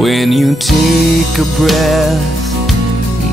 When you take a breath,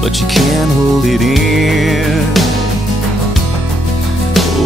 but you can't hold it in.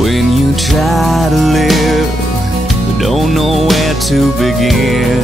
When you try to live, but don't know where to begin.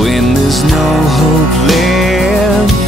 When there's no hope left,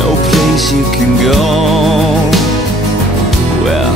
no place you can go. Well,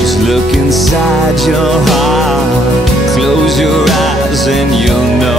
just look inside your heart, close your eyes, and you'll know.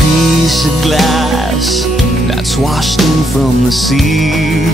Piece of glass that's washed in from the sea.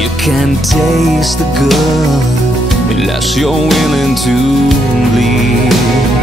You can taste the good unless you're willing to bleed.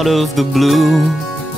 Out of the blue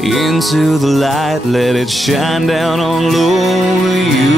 into the light. Let it shine down all over you.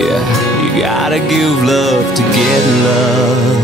Yeah, you gotta give love to get love.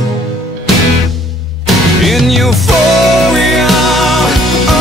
In euphoria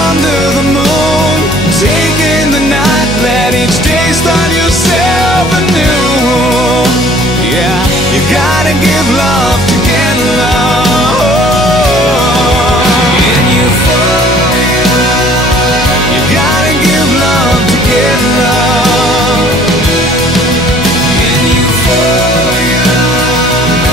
under the moon, taking the night. Let each day start yourself anew. Yeah, you gotta give love